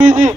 ਜੀ।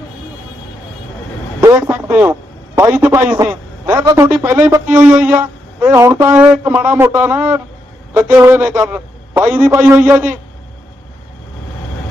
ਦੇਖ ਸਕਦੇ ਹੋ 22 ਚ ਪਾਈ ਸੀ। ਨਹਿਰ ਤਾਂ ਤੁਹਾਡੀ ਪਹਿਲਾਂ ਹੀ ਪੱਕੀ ਹੋਈ ਹੋਈ ਆ। ਤੇ ਹੁਣ ਤਾਂ ਇਹ ਕਮਾਣਾ ਮੋਟਾ ਨਾ ਲੱਗੇ ਹੋਏ ਨੇ ਕਰਨ ਬਾਈ ਦੀ ਪਾਈ ਹੋਈ ਆ ਜੀ।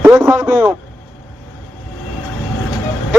ਦੇਖ ਸਕਦੇ ਹੋ।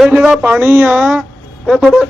ਇਹ ਜਿਹੜਾ ਪਾਣੀ ਆ, ਇਹ ਤੁਹਾਡੇ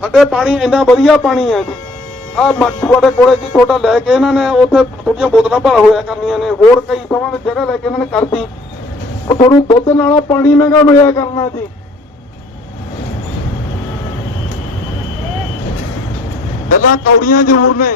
ਸਾਡੇ ਪਾਣੀ ਇੰਨਾ ਵਧੀਆ ਪਾਣੀ ਆ ਜੀ। ਆ ਮੱਛੂਆੜੇ ਕੋਲੇ ਜੀ, ਤੁਹਾਡਾ ਲੈ ਕੇ ਇਹਨਾਂ ਨੇ ਉੱਥੇ ਥੋੜੀਆਂ ਬੋਤਲਾਂ ਭਰ ਹੋਇਆ ਕਰਨੀਆਂ ਨੇ। ਹੋਰ ਕਈ ਥਾਵਾਂ ਤੇ ਜਗ੍ਹਾ ਲੈ ਕੇ ਇਹਨਾਂ ਨੇ ਕਰਤੀ। ਤੁਹਾਨੂੰ ਦੁੱਧ ਨਾਲੋਂ ਪਾਣੀ ਮਹਿੰਗਾ ਮਿਲਿਆ ਕਰਨਾ ਜੀ। ਪਹਿਲਾਂ ਕੌੜੀਆਂ ਜ਼ਰੂਰ ਨੇ।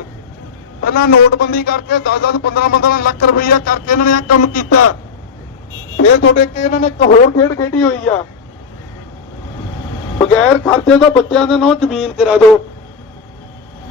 ਪਹਿਲਾਂ ਨੋਟਬੰਦੀ ਕਰਕੇ 10-10 15-15 ਲੱਖ ਰੁਪਈਆ ਕਰਕੇ ਇਹਨਾਂ ਨੇ ਇਹ ਕੰਮ ਕੀਤਾ। ਫਿਰ ਤੁਹਾਡੇ ਕਿ ਇਹਨਾਂ ਨੇ ਇੱਕ ਹੋਰ ਖੇਡ ਖੇਡੀ ਹੋਈ ਆ। ਬਗੈਰ ਖਰਚੇ ਤੋਂ ਬੱਚਿਆਂ ਦੇ ਨਾਂ ਜ਼ਮੀਨ ਕਰਾ ਦਿਓ।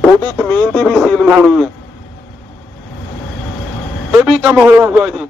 ਤੁਹਾਡੀ ਜ਼ਮੀਨ ਦੀ ਵੀ ਸੀਲ ਹੋਣੀ ਹੈ ਇਹ ਵੀ ਕੰਮ ਹੋਊਗਾ ਜੀ।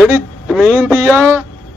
ਜਿਹੜੀ ਜ਼ਮੀਨ ਦੀ ਆ,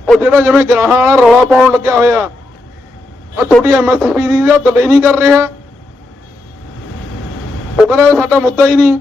ਉਹ ਜਿਹੜਾ ਜਿਵੇਂ ਗ੍ਰਾਹਾਂ ਵਾਲਾ ਰੌਲਾ ਪਾਉਣ ਲੱਗਿਆ ਹੋਇਆ ਆ ਤੁਹਾਡੀ ਐਮਐਸਪੀ ਦੀ ਦਾ ਦਲੇ ਨਹੀਂ ਕਰ ਰਿਹਾ। ਉਹ ਕਹਿੰਦਾ ਸਾਡਾ ਮੁੱਦਾ ਹੀ ਨਹੀਂ।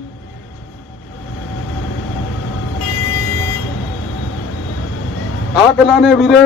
ਆ ਗੱਲਾਂ ਨੇ ਵੀਰੇ,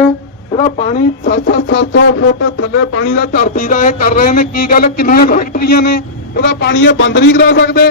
ਜਿਹੜਾ ਪਾਣੀ 700 ਫੁੱਟ ਥੱਲੇ ਪਾਣੀ ਦਾ ਧਰਤੀ ਦਾ ਇਹ ਕਰ ਰਹੇ ਨੇ, ਕੀ ਗੱਲ? ਕਿੰਨੀਆਂ ਫੈਕਟਰੀਆਂ ਨੇ? ਉਹਦਾ ਪਾਣੀ ਇਹ ਬੰਦ ਨਹੀਂ ਕਰਾ ਸਕਦੇ।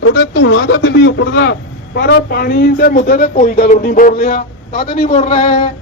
ਤੁਹਾਡੇ ਧੂਆਂ ਤਾਂ ਦਿੱਲੀ ਉੱਪੜਦਾ ਪਰ ਉਹ ਪਾਣੀ ਦੇ ਮੁੱਦੇ ਤੇ ਕੋਈ ਗੱਲ ਨਹੀਂ ਬੋਲ ਰਿਹਾ ਕਦ ਨਹੀਂ ਬੋਲ ਰਿਹਾ। ਹੈ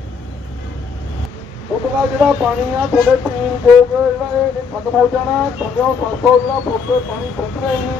ਉਹਦਾ ਜਿਹੜਾ ਪਾਣੀ ਆ, ਤੁਹਾਡੇ ਪੀਣ ਯੋਗ ਜਿਹੜਾ ਇਹ ਖਤਮ ਹੋ ਜਾਣਾ ਥੱਲੇੋਂ 700 ਜਿਹੜਾ ਫੁੱਟ ਪਾਣੀ ਸੁੱਟ ਰਹੇ ਨੇ,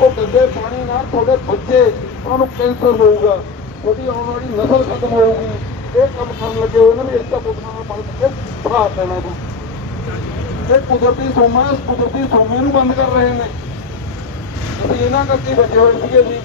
ਉਹ ਗੰਦੇ ਪਾਣੀ ਨਾਲ ਤੁਹਾਡੇ ਬੱਚੇ, ਉਹਨਾਂ ਨੂੰ ਕੈਂਸਰ ਹੋਊਗਾ, ਤੁਹਾਡੀ ਆਉਣ ਵਾਲੀ ਨਸਲ ਖਤਮ ਹੋਊਗੀ। ਇਹ ਕੰਮ ਕਰਨ ਲੱਗੇ ਹੋਏ ਨੇ ਇਸ ਦਾ ਪੁੱਤਰਾਂ ਨਾਲ ਪਾਣੀ ਕੇ ਭਰਾ ਦੇਣਾ ਜੀ। ਇਹ ਕੁਦਰਤੀ ਸੋਮਾ ਕੁਦਰਤੀ ਸੋਮੇ ਨੂੰ ਬੰਦ ਕਰ ਰਹੇ ਨੇ। ਅਸੀਂ ਇਹਨਾਂ ਕਰਕੇ ਬਚੇ ਹੋਏ ਸੀਗੇ ਜੀ।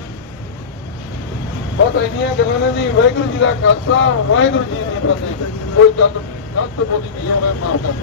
ਬਸ ਇੰਨੀਆਂ ਗੱਲਾਂ ਨੇ ਜੀ ਵਾਹਿਗੁਰੂ ਜੀ ਦਾ ਖਾਲਸਾ ਵਾਹਿਗੁਰੂ ਜੀ ਦੀ ਫਤਿਹ। ਕੋਈ ਗੱਲ ਗਲਤ ਬੋਲੀ ਨਹੀਂ ਹੋਵੇ ਮਾਫ ਕਰ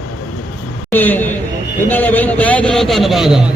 ਇਹਨਾਂ ਦਾ ਬਈ ਤਹਿ ਦਿਲੋਂ ਧੰਨਵਾਦ ਆ।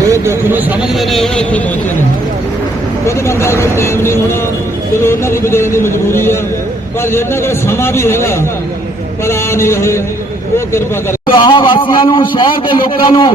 ਜੋ ਦੁੱਖ ਨੂੰ ਸਮਝਦੇ ਨੇ ਉਹ ਇੱਥੇ ਪਹੁੰਚੇ ਨੇ। ਖੁਦ ਬੰਦਾ ਕੋਲ ਟਾਈਮ ਨਹੀਂ ਹੋਣਾ ਚਲੋ ਉਹਨਾਂ ਦੀ ਬਜਾਏ ਦੀ ਮਜਬੂਰੀ ਆ। ਪਰ ਜਿਹਨਾਂ ਕੋਲ ਸਮਾਂ ਵੀ ਹੈਗਾ ਪਰ ਆ ਨਹੀਂ ਰਹੇ ਉਹ ਕਿਰਪਾ ਕਰ ਗਾਹਾਂ ਵਾਸੀਆਂ ਨੂੰ ਸ਼ਹਿਰ ਦੇ ਲੋਕਾਂ ਨੂੰ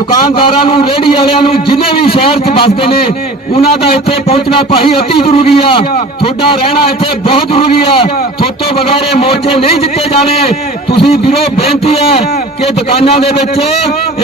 ਦੁਕਾਨਦਾਰਾਂ ਨੂੰ, ਰੇਹੜੀ ਵਾਲਿਆਂ ਨੂੰ, ਜਿੰਨੇ ਵੀ ਸ਼ਹਿਰ 'ਚ ਵੱਸਦੇ ਨੇ, ਉਹਨਾਂ ਦਾ ਇੱਥੇ ਪਹੁੰਚਣਾ ਭਾਈ ਅਤੀ ਜ਼ਰੂਰੀ ਆ। ਤੁਹਾਡਾ ਰਹਿਣਾ ਇੱਥੇ ਬਹੁਤ ਜ਼ਰੂਰੀ ਆ। ਥੋਤੋਂ ਬਗੈਰ ਮੋਰਚੇ ਨਹੀਂ ਜਿੱਤੇ ਜਾਣੇ। ਤੁਸੀਂ ਵੀਰੋ, ਬੇਨਤੀ ਹੈ ਕਿ ਦੁਕਾਨਾਂ ਦੇ ਵਿੱਚ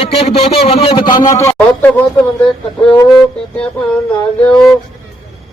ਇੱਕ ਇੱਕ, ਦੋ ਦੋ ਬੰਦੇ ਦੁਕਾਨਾਂ ਤੋਂ ਵੱਧ ਤੋਂ ਵੱਧ ਬੰਦੇ ਇਕੱਠੇ ਹੋਵੋ, ਬੀਬੀਆਂ ਭੈਣਾਂ ਨਾਲ ਲਿਓ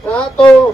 ਤਾਂ ਤੋਂ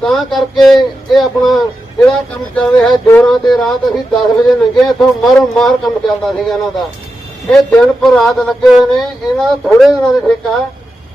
ਤਾਂ ਕਰਕੇ ਇਹ ਆਪਣਾ ਜਿਹੜਾ ਕੰਮ ਚੱਲ ਰਿਹਾ ਜੋਰਾਂ ਦੇ ਰਾਤ ਅਸੀਂ 10 ਵਜੇ ਲੰਘੇ ਇੱਥੋਂ ਮਾਰੋ ਮਾਰ ਕੰਮ ਚੱਲਦਾ ਸੀਗਾ ਇਹਨਾਂ ਦਾ। ਇਹ ਦਿਨ ਪਰ ਰਾਤ ਲੱਗੇ ਹੋਏ ਨੇ, ਇਹਨਾਂ ਥੋੜੇ ਦਿਨਾਂ ਦੇ ਠੇਕਾ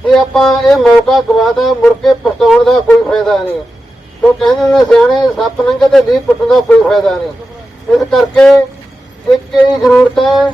ਇਹ ਆਪਾਂ ਇਹ ਮੌਕਾ ਗਵਾਦਾ ਮੁੜ ਕੇ ਪਛਤਾਉਣ ਦਾ ਕੋਈ ਫਾਇਦਾ ਨਹੀਂ। ਤੋ ਕਹਿੰਦੇ ਨੇ, ਸਿਆਣੇ, ਸੱਪ ਲੰਘੇ ਤੇ ਲੀਹ ਪੁੱਟਣ ਦਾ ਕੋਈ ਫਾਇਦਾ ਨਹੀਂ। ਇਸ ਕਰਕੇ ਇੱਕ ਹੀ ਜ਼ਰੂਰਤ ਹੈ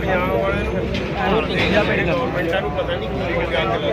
ਪੰਜਾਬ ਗਵਰਨਮੈਂਟਾਂ ਨੂੰ ਪਤਾ ਨਹੀਂ ਕਿਉਂ ਗੱਲ